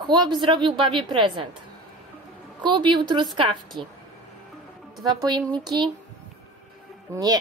Chłop zrobił babie prezent. Kupił truskawki. Dwa pojemniki? Nie.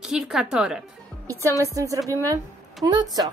Kilka toreb. I co my z tym zrobimy? No co?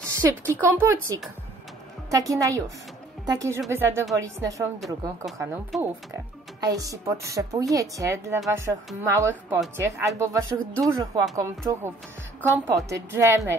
Szybki kompocik. Takie na już. Takie, żeby zadowolić naszą drugą kochaną połówkę. A jeśli potrzebujecie dla waszych małych pociech albo waszych dużych łakomczuchów kompoty, dżemy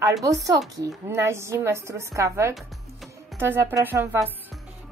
albo soki na zimę z truskawek, to zapraszam was.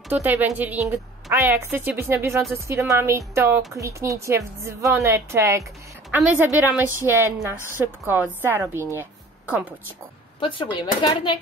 Tutaj będzie link. A jak chcecie być na bieżąco z filmami, to kliknijcie w dzwoneczek. A my zabieramy się na szybko zarobienie kompociku. Potrzebujemy garnek,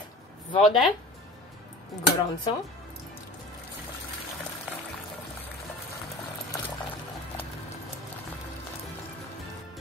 wodę gorącą,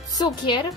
cukier.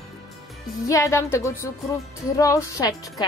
Ja dam tego cukru troszeczkę,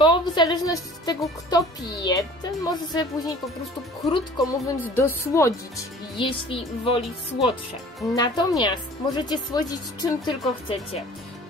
bo w zależności od tego, kto pije, ten może sobie później po prostu, krótko mówiąc, dosłodzić, jeśli woli słodsze. Natomiast możecie słodzić czym tylko chcecie.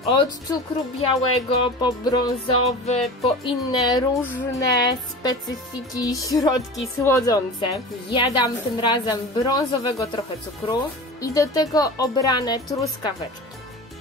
Od cukru białego po brązowy, po inne różne specyfiki, środki słodzące. Ja dam tym razem brązowego trochę cukru i do tego obrane truskaweczki.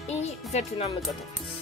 I zaczynamy gotować.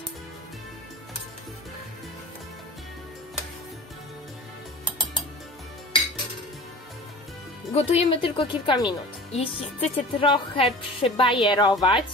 Gotujemy tylko kilka minut. Jeśli chcecie trochę przybajerować,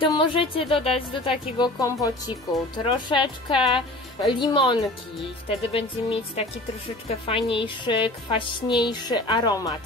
to możecie dodać do takiego kompociku troszeczkę limonki. Wtedy będzie mieć taki troszeczkę fajniejszy, kwaśniejszy aromat.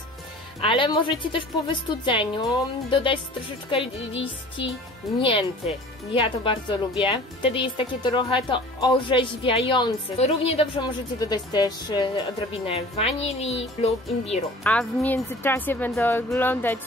Ale możecie też po wystudzeniu dodać troszeczkę liści mięty. Ja to bardzo lubię. Wtedy jest takie trochę to orzeźwiające. Równie dobrze możecie dodać też e, odrobinę wanilii lub imbiru. A w międzyczasie będę oglądać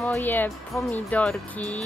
moje pomidorki,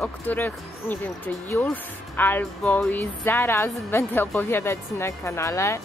o których nie wiem czy już albo zaraz będę opowiadać na kanale.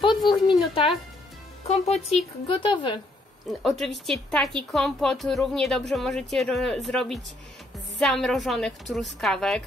Po dwóch minutach kompocik gotowy. Oczywiście taki kompot równie dobrze możecie zrobić z zamrożonych truskawek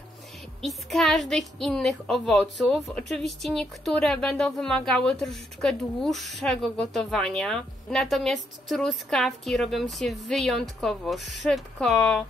i z każdych innych owoców. Oczywiście niektóre będą wymagały troszeczkę dłuższego gotowania, natomiast truskawki robią się wyjątkowo szybko.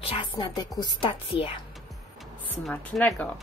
Czas na degustację. Smacznego!